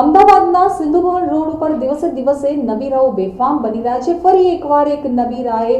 અમદાવાદના સિંધુભવન રોડ ઉપર દિવસે દિવસે નબીરાઓ બેફામ બની રહ્યા છે. ફરી એકવાર એક નબીરાએ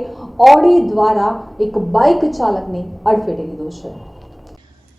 ઓડી દ્વારા એક બાઇક ચાલકને અડફેટે લીધો છે.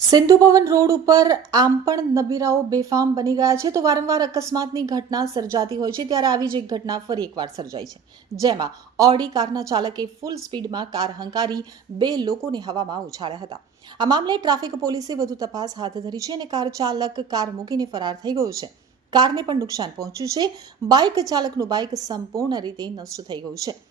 સિંધુભવન રોડ ઉપર આમ પણ નબીરાઓ બેફામ બની ગયા છે. તો વારંવાર અકસ્માતની ઘટના સર્જાતી હોય છે. ત્યારે આવી જ એક ઘટના ફરી એકવાર સર્જાઈ છે. જેમાં ઓડી કારના ચાલકે ફૂલ સ્પીડમાં કાર હંકારી બે લોકોને હવામાં ઉછાળ્યા હતા. આ મામલે ટ્રાફિક પોલીસે વધુ તપાસ હાથ ધરી છે અને કાર ચાલક કાર મૂકીને ફરાર થઈ ગયો છે. કારને પણ નુકસાન પહોંચ્યું છે. બાઇક ચાલકનું બાઇક સંપૂર્ણ રીતે નષ્ટ થઈ ગયું છે.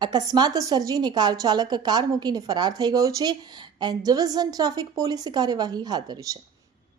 અકસ્માત સર્જીને કાર ચાલક કાર મૂકીને ફરાર થઈ ગયો છે એન્ડ ડિવિઝન ટ્રાફિક પોલીસે કાર્યવાહી હાથ ધરી છે.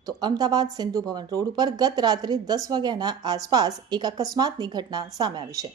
તો અમદાવાદ સિંધુ ભવન રોડ ઉપર ગત રાત્રે દસ વાગ્યાના આસપાસ એક અકસ્માતની ઘટના સામે આવી છે.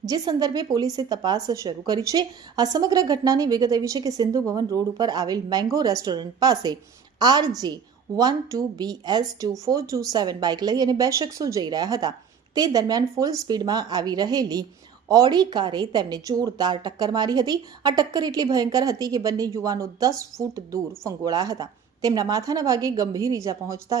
જે સંદર્ભે પોલીસે તપાસ શરૂ કરી છે. આ સમગ્ર ઘટનાની વિગત એવી છે કે સિંધુ ભવન રોડ ઉપર આવેલ મેંગો રેસ્ટોરન્ટ પાસે R J one two B S two four two seven bike લઈ અને બે શખ્સો જઈ રહ્યા હતા. તે દરમિયાન ફૂલ સ્પીડમાં આવી રહેલી ઓડી કારે તેમને જોરદાર ટક્કર મારી હતી. આ ટક્કર એટલી ભયંકર હતી કે બંને યુવાનો દસ ફૂટ દૂર ફંગોળા હતા. તેમના માથાના ભાગે ગંભીર ઈજા પહોંચતા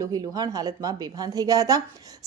લોહી લુહાણ હાલતમાં બેભાન થઈ ગયા હતા.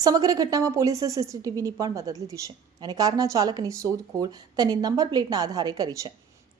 સમગ્ર ઘટનામાં પોલીસે સીસીટીવીની પણ મદદ લીધી છે અને કારના ચાલકની શોધખોળ તેની નંબર પ્લેટના આધારે કરી છે.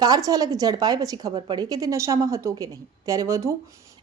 કાર ચાલક ઝડપાય પછી ખબર પડી કે તે નશામાં હતો કે નહીં. ત્યારે વધુ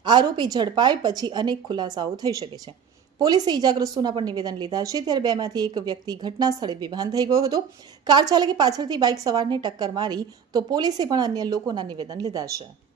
આરોપી ઝડપાય પછી અનેક ખુલાસાઓ થઈ શકે છે. પોલીસે ઈજાગ્રસ્તોના પણ નિવેદન લીધા છે, ત્યારે બેમાંથી એક વ્યક્તિ ઘટના સ્થળે બેભાન થઈ ગયો હતો. કાર ચાલકે પાછળથી બાઇક સવારને ટક્કર મારી, તો પોલીસે પણ અન્ય લોકોના નિવેદન લીધા છે.